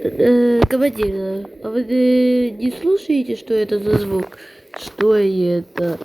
Э, а вы э, не слушаете, что это за звук? Что это?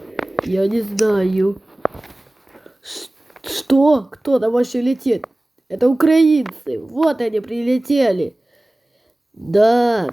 Я не знаю. Что? Кто на вообще летит? Это украинцы. Вот они прилетели. Да.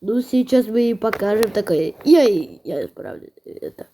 Ну, сейчас мы им покажем такое. Я, я исправлю это.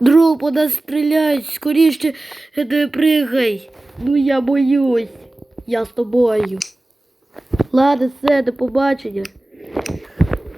Друг, по нас стріляють, скоріше не пригай. Ну я боюсь. Я з тобою. Ладно, все, до побачення.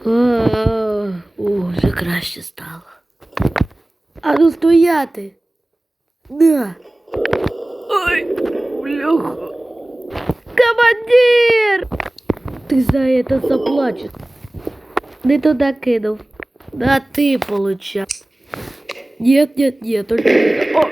О, вже краще стало. А ну стояти. Да. Ой, бляха. Командир! Ти за это заплачеш. Не туди кинув. Да ти получай. Нет, нет, нет, только. О!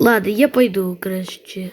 Ладно, я пойду краще.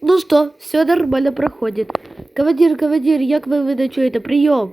Ну что, все нормально проходит. Командир, командир, як ви ви ночуєте? Прийом.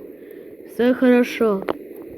Все хорошо.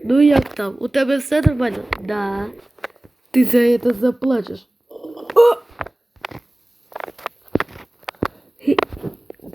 Ну як там? У тебе все нормально? Да. Ти за это заплачеш. О! Хе,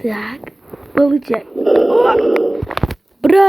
Так, получай. О!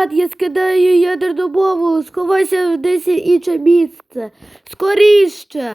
Брат, я скидаю ядерну бомбу, сховайся в десь інше місце. Скоріше.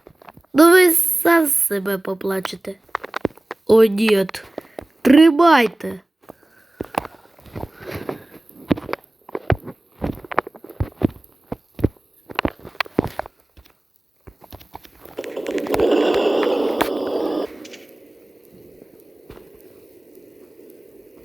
Ну ви сам себе поплачете. О, ні. Тримайте.